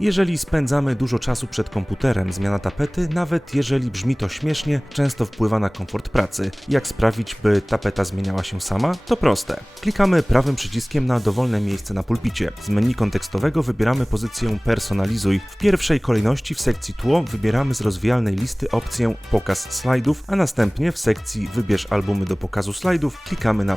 Jeżeli spędzamy dużo czasu przed komputerem, zmiana tapety, nawet jeżeli brzmi to śmiesznie, często wpływa na komfort pracy. Jak sprawić, by tapeta zmieniała się sama? To proste. Klikamy prawym przyciskiem na dowolne miejsce na pulpicie. Z menu kontekstowego wybieramy pozycję Personalizuj. W pierwszej kolejności w sekcji Tło wybieramy z rozwijalnej listy opcję Pokaz slajdów, a następnie w sekcji Wybierz albumy do pokazu slajdów klikamy na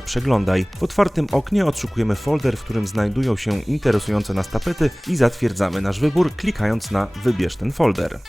Przeglądaj. W otwartym oknie odszukujemy folder, w którym znajdują się interesujące nas tapety i zatwierdzamy nasz wybór klikając na Wybierz ten folder.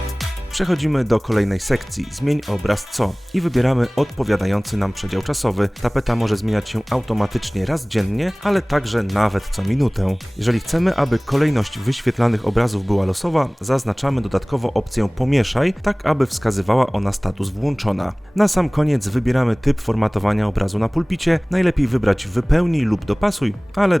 Przechodzimy do kolejnej sekcji Zmień obraz co i wybieramy odpowiadający nam przedział czasowy. Tapeta może zmieniać się automatycznie raz dziennie, ale także nawet co minutę. Jeżeli chcemy, aby kolejność wyświetlanych obrazów była losowa, zaznaczamy dodatkowo opcję Pomieszaj, tak aby wskazywała ona status włączona. Na sam koniec wybieramy typ formatowania obrazu na pulpicie. Najlepiej wybrać Wypełnij lub Dopasuj, ale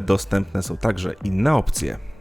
dostępne są także inne opcje.